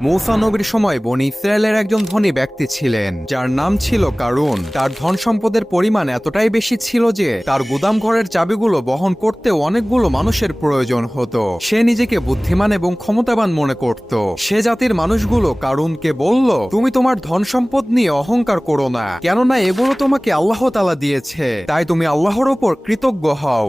মৌসা নবীর সময় বনি ইসরায়েলের একজন ধনী ব্যক্তি ছিলেন, যার নাম ছিল কারুন। তার ধন সম্পদের পরিমাণ এতটাই বেশি ছিল যে, তার গুদাম ঘরের চাবিগুলো বহন করতেও অনেকগুলো মানুষের প্রয়োজন হতো। সে নিজেকে বুদ্ধিমান এবং ক্ষমতাবান মনে করত। সে জাতির মানুষগুলো কারুনকে বলল, তুমি তোমার ধন সম্পদ নিয়ে অহংকার করো না, কেননা এগুলো তোমাকে আল্লাহ তালা দিয়েছে, তাই তুমি আল্লাহর ওপর কৃতজ্ঞ হও।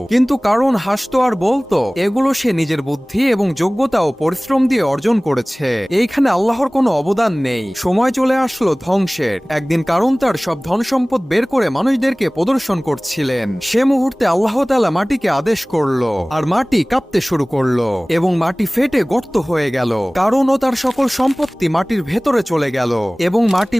কিন্তু কারণ হাসতো আর বলতো, এগুলো সে নিজের বুদ্ধি এবং যোগ্যতা ও পরিশ্রম দিয়ে অর্জন করেছে। এইখানে আল্লাহর কোনো অবদান নেই। সময় চলে আসলো ধ্বংসের। একদিন কারণ তার সব ধন সম্পদ বের করে মানুষদেরকে প্রদর্শন করছিলেন। সে মুহূর্তে আল্লাহ তালা মাটিকে আদেশ করল আর মাটি কাঁপতে শুরু করল এবং মাটি ফেটে গর্ত হয়ে গেল। কারণ ও তার সকল সম্পত্তি মাটির ভেতরে চলে গেল এবং মাটি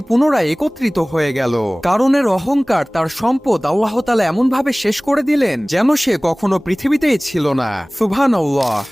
পুনরায় একত্রিত হয়ে গেল। কারণের অহংকার তার সম্পদ আল্লাহ তালা এমন ভাবে শেষ করে দিলেন যেন সে কখনো পৃথিবীতেই ছিল না। সুভান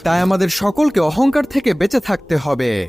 তাই আমাদের সকলকে অহংকার থেকে বেঁচে থাকতে হবে।